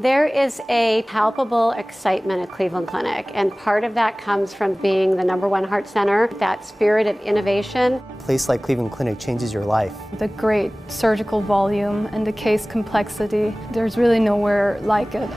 There is a palpable excitement at Cleveland Clinic, and part of that comes from being the number one heart center, that spirit of innovation. A place like Cleveland Clinic changes your life. The great surgical volume and the case complexity, there's really nowhere like it.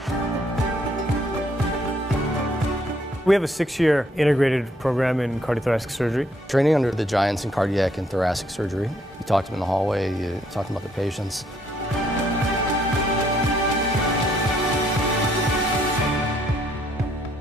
We have a six-year integrated program in cardiothoracic surgery. Training under the giants in cardiac and thoracic surgery. You talk to them in the hallway, you talk about the patients.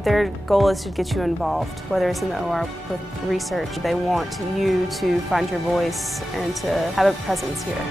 Their goal is to get you involved, whether it's in the OR with research. They want you to find your voice and to have a presence here.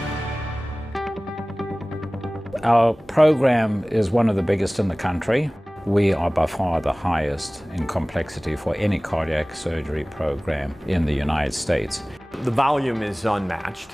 Our program is one of the biggest in the country. We are by far the highest in complexity for any cardiac surgery program in the United States. The volume is unmatched.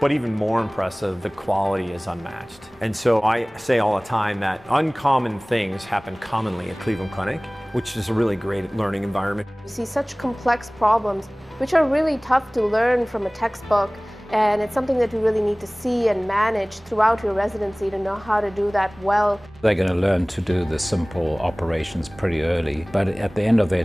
But even more impressive, the quality is unmatched. And so I say all the time that uncommon things happen commonly at Cleveland Clinic, which is a really great learning environment. You see such complex problems, which are really tough to learn from a textbook, and it's something that you really need to see and manage throughout your residency to know how to do that well. They're going to learn to do the simple operations pretty early, but at the end of their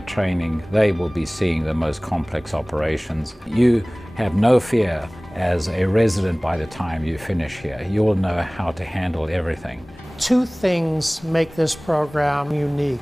training, they will be seeing the most complex operations. You have no fear as a resident by the time you finish here. You'll know how to handle everything. Two things make this program unique.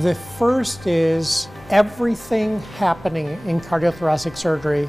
The first is everything happening in cardiothoracic surgery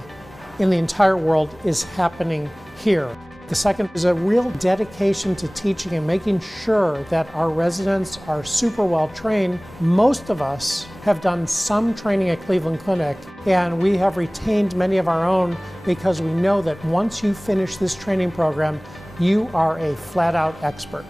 in the entire world is happening here. The second is a real dedication to teaching and making sure that our residents are super well trained. Most of us have done some training at Cleveland Clinic, and we have retained many of our own because we know that once you finish this training program, you are a flat out expert.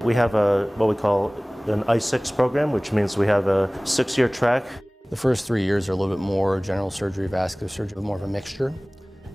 We have a what we call an I6 program, which means we have a six year track. The first three years are a little bit more general surgery, vascular surgery, more of a mixture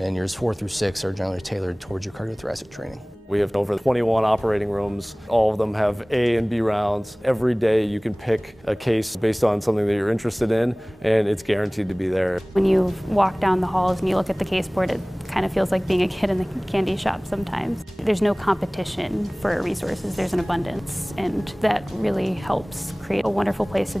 and years four through six are generally tailored towards your cardiothoracic training. We have over 21 operating rooms. All of them have A and B rounds. Every day you can pick a case based on something that you're interested in, and it's guaranteed to be there. When you walk down the halls and you look at the case board, it kind of feels like being a kid in the candy shop sometimes. There's no competition for resources, there's an abundance, and that really helps create a wonderful place to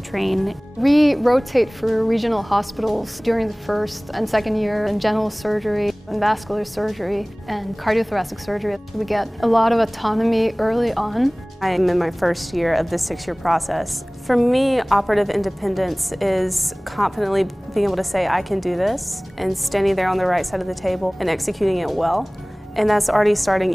train. We rotate for regional hospitals during the first and second year in general surgery and vascular surgery and cardiothoracic surgery. We get a lot of autonomy early on. I am in my first year of this six-year process. For me, operative independence is confidently being able to say, I can do this, and standing there on the right side of the table and executing it well. And that's already starting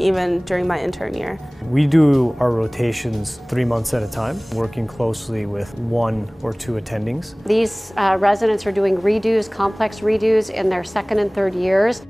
even during my intern year. We do our rotations three months at a time, working closely with one or two attendings. These uh, residents are doing redos, complex redos in their second and third years.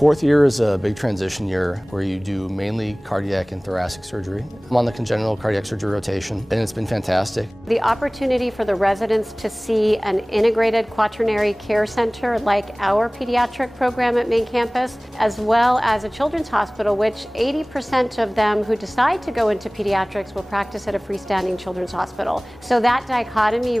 Fourth year is a big transition year where you do mainly cardiac and thoracic surgery. I'm on the congenital cardiac surgery rotation and it's been fantastic. The opportunity for the residents to see an integrated quaternary care center like our pediatric program at main campus, as well as a children's hospital, which 80% of them who decide to go into pediatrics will practice at a freestanding children's hospital. So that dichotomy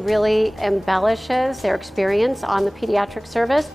really embellishes their experience on the pediatric service.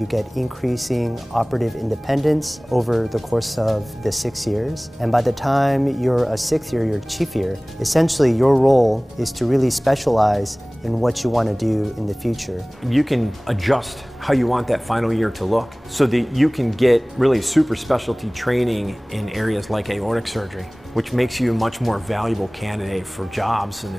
You get increasing operative independence over the course of the six years. And by the time you're a sixth year, you're chief year, essentially your role is to really specialize in what you want to do in the future. You can adjust how you want that final year to look so that you can get really super specialty training in areas like aortic surgery which makes you a much more valuable candidate for jobs in the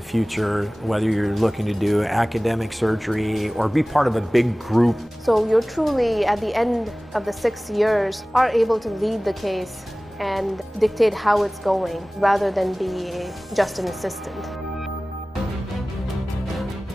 future, whether you're looking to do academic surgery or be part of a big group. So you're truly, at the end of the six years, are able to lead the case and dictate how it's going rather than be just an assistant.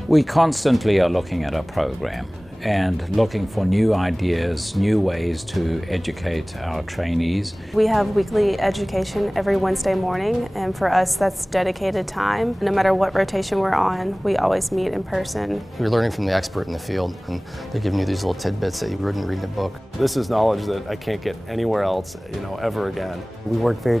We constantly are looking at our program and looking for new ideas, new ways to educate our trainees. We have weekly education every Wednesday morning and for us that's dedicated time. No matter what rotation we're on, we always meet in person. You're learning from the expert in the field and they're giving you these little tidbits that you wouldn't read in a book. This is knowledge that I can't get anywhere else, you know, ever again. We work very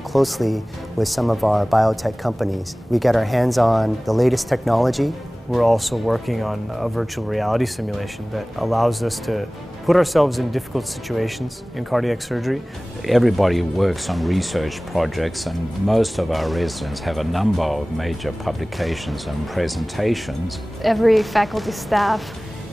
closely with some of our biotech companies. We get our hands on the latest technology we're also working on a virtual reality simulation that allows us to put ourselves in difficult situations in cardiac surgery. Everybody works on research projects and most of our residents have a number of major publications and presentations. Every faculty staff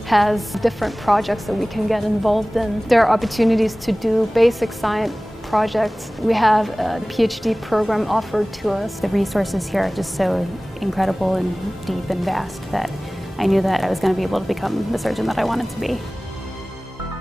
has different projects that we can get involved in. There are opportunities to do basic science projects. We have a PhD program offered to us. The resources here are just so incredible and deep and vast that I knew that I was going to be able to become the surgeon that I wanted to be.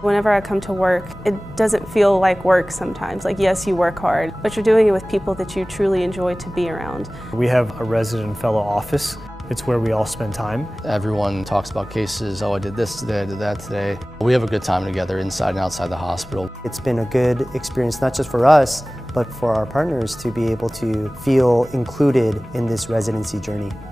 Whenever I come to work, it doesn't feel like work sometimes. Like, yes, you work hard, but you're doing it with people that you truly enjoy to be around. We have a resident fellow office. It's where we all spend time. Everyone talks about cases, oh, I did this today, I did that today. We have a good time together inside and outside the hospital. It's been a good experience, not just for us, but for our partners to be able to feel included in this residency journey.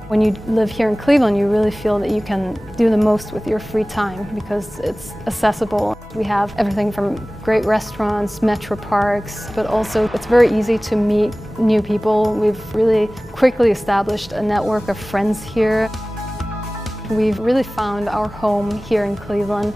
When you live here in Cleveland, you really feel that you can do the most with your free time because it's accessible. We have everything from great restaurants, metro parks, but also it's very easy to meet new people. We've really quickly established a network of friends here. We've really found our home here in Cleveland.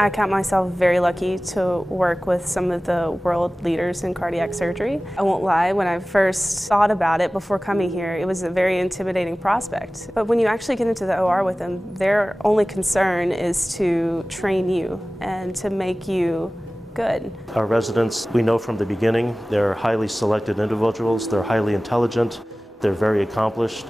I count myself very lucky to work with some of the world leaders in cardiac surgery. I won't lie, when I first thought about it before coming here, it was a very intimidating prospect. But when you actually get into the OR with them, their only concern is to train you and to make you good. Our residents, we know from the beginning, they're highly selected individuals, they're highly intelligent, they're very accomplished.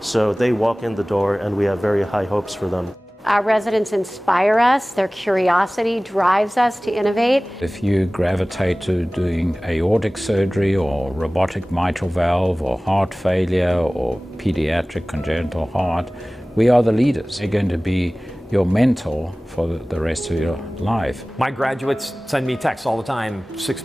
So they walk in the door and we have very high hopes for them. Our residents inspire us, their curiosity drives us to innovate. If you gravitate to doing aortic surgery or robotic mitral valve or heart failure or pediatric congenital heart, we are the leaders. They're going to be your mentor for the rest of your life. My graduates send me texts all the time, six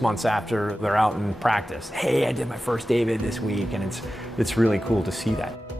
months after they're out in practice. Hey, I did my first David this week, and it's, it's really cool to see that.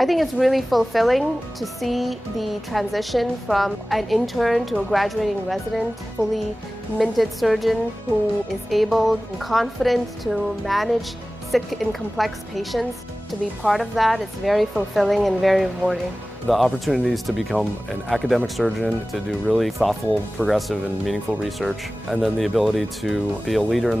I think it's really fulfilling to see the transition from an intern to a graduating resident, fully minted surgeon who is able and confident to manage sick and complex patients. To be part of that, it's very fulfilling and very rewarding. The opportunities to become an academic surgeon, to do really thoughtful, progressive, and meaningful research, and then the ability to be a leader in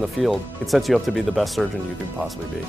the field, it sets you up to be the best surgeon you could possibly be.